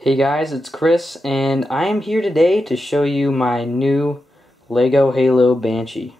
Hey guys, it's Chris, and I am here today to show you my new LEGO Halo Banshee.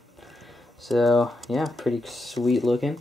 So, yeah, pretty sweet looking.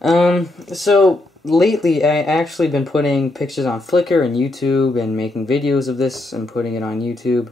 Um, so, lately I actually been putting pictures on Flickr and YouTube and making videos of this and putting it on YouTube.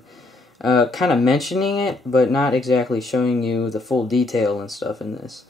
Uh, kind of mentioning it, but not exactly showing you the full detail and stuff in this.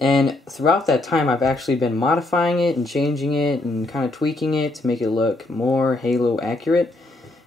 And throughout that time, I've actually been modifying it and changing it and kind of tweaking it to make it look more Halo accurate.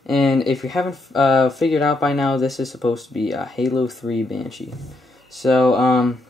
And if you haven't uh, figured out by now, this is supposed to be a Halo 3 Banshee. So, um,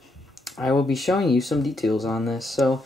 I will be showing you some details on this. So,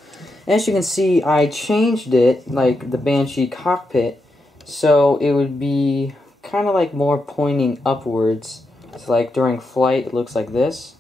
as you can see, I changed it, like the Banshee cockpit, so it would be kind of like more pointing upwards. So, like during flight, it looks like this.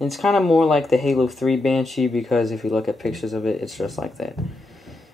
It's kind of more like the Halo 3 Banshee because if you look at pictures of it, it's just like that.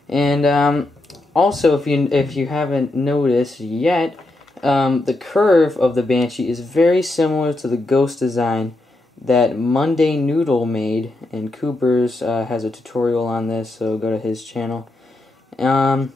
And um, also, if you if you haven't noticed yet, um, the curve of the Banshee is very similar to the Ghost design that Monday Noodle made, and Cooper's uh, has a tutorial on this, so go to his channel um,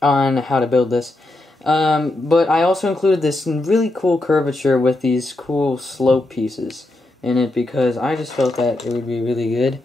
on how to build this. Um, but I also included this really cool curvature with these cool slope pieces in it because I just felt that it would be really good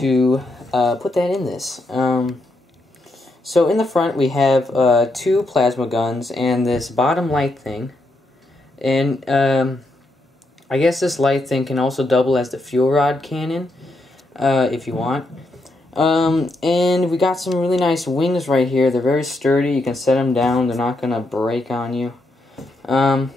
to uh, put that in this. Um, so in the front we have uh, two plasma guns and this bottom light thing. And um, I guess this light thing can also double as the fuel rod cannon uh, if you want. Um, and we got some really nice wings right here. They're very sturdy. You can set them down. They're not going to break on you. Um,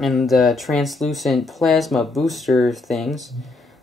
and the translucent plasma booster things.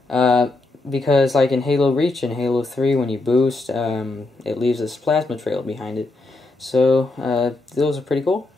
Uh, because like in Halo Reach and Halo 3, when you boost, um, it leaves this plasma trail behind it. So uh, those are pretty cool.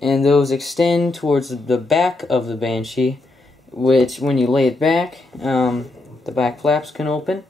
And those extend towards the back of the Banshee, which when you lay it back, um, the back flaps can open.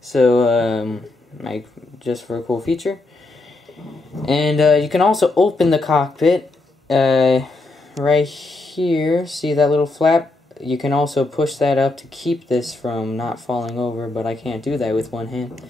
So, um, like, just for a cool feature. And uh, you can also open the cockpit uh, right here, see that little flap? You can also push that up to keep this from not falling over, but I can't do that with one hand.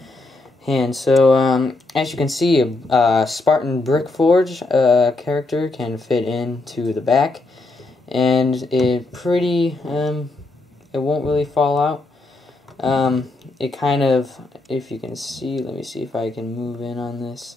And So, um, as you can see, a Spartan BrickForge uh, character can fit into the back, and it pretty, um, it won't really fall out. Um, it kind of, if you can see, let me see if I can move in on this.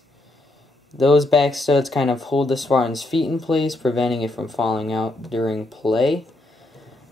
Those back studs kind of hold the Spartan's feet in place, preventing it from falling out during play.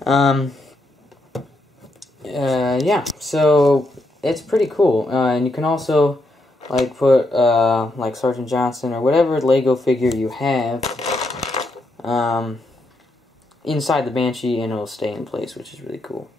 Um, uh, yeah, so it's pretty cool. Uh, and you can also like put uh, like Sergeant Johnson or whatever Lego figure you have um, inside the Banshee and it'll stay in place, which is really cool.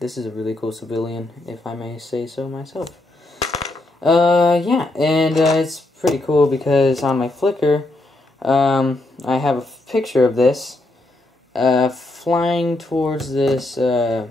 This is a really cool civilian, if I may say so myself. Uh, yeah, and uh, it's pretty cool because on my Flickr, um, I have a picture of this uh, flying towards this uh,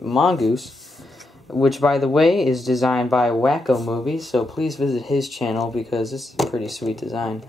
mongoose, which, by the way, is designed by Wacko Movies, so please visit his channel because this is a pretty sweet design.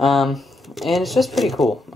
Um, and it's just pretty cool.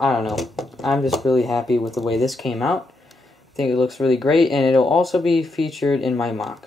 I don't know. I'm just really happy with the way this came out. I think it looks really great, and it'll also be featured in my MOC.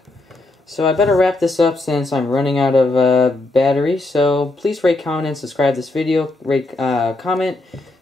So I better wrap this up since I'm running out of uh, battery. So please rate, comment, and subscribe this video. Rate, uh, comment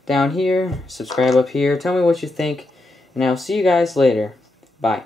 down here, subscribe up here. Tell me what you think, and I'll see you guys later. Bye.